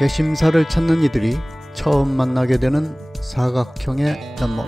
개심사를 찾는 이들이 처음 만나게 되는 사각형의 연못.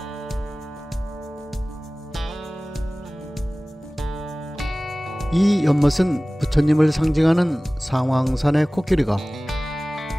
이 연못은 부처님을 상징하는 상황산의 코끼리가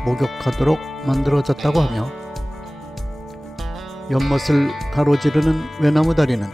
목욕하도록 만들어졌다고 하며 연못을 가로지르는 외나무 다리는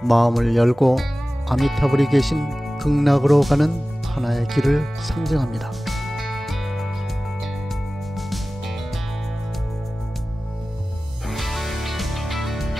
마음을 열고 아미타불이 계신 극락으로 가는 하나의 길을 상징합니다.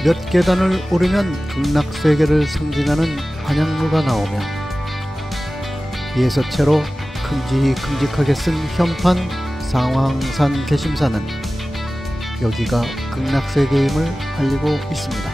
몇 계단을 오르면 극락세계를 상징하는 한양루가 나오며 예서체로 큼직큼직하게 쓴 현판 상황산 개심사는 여기가 극락세계임을 알리고 있습니다.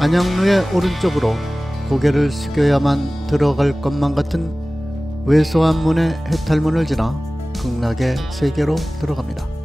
안양루의 오른쪽으로 고개를 숙여야만 들어갈 것만 같은 왜소한 문의 해탈문을 지나 극락의 세계로 들어갑니다.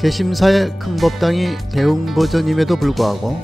개심사의 큰 법당이 대웅보전임에도 불구하고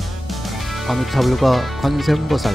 아미타불과 관세음보살,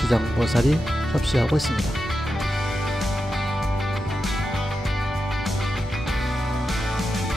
지장보살이 협시하고 있습니다.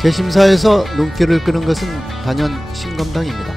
개심사에서 눈길을 끄는 것은 단연 신검당입니다.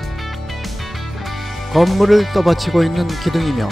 건물을 떠받치고 있는 기둥이며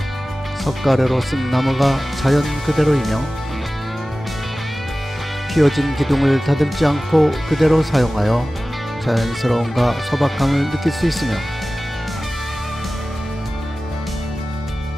석가래로 쓴 나무가 자연 그대로이며 휘어진 기둥을 다듬지 않고 그대로 사용하여 자연스러움과 소박함을 느낄 수 있으며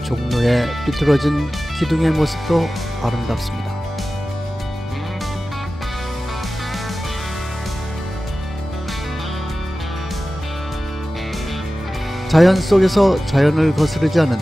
종로의 비틀어진 기둥의 모습도 아름답습니다. 자연 속에서 자연을 거스르지 않은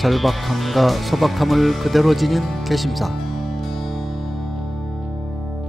절박함과 소박함을 그대로 지닌 개심사.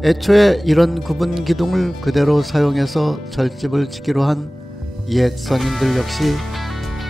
애초에 이런 구분 기둥을 그대로 사용해서 절집을 짓기로 한 옛 선인들 역시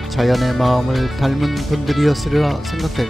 자연의 마음을 닮은 분들이었으리라 생각되며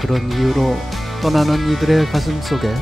그런 이유로 떠나는 이들의 가슴 속에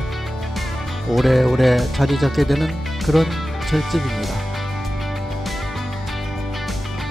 오래오래 자리 잡게 되는 그런 절집입니다.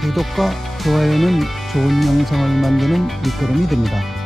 구독과 좋아요는 좋은 영상을 만드는 밑거름이 됩니다.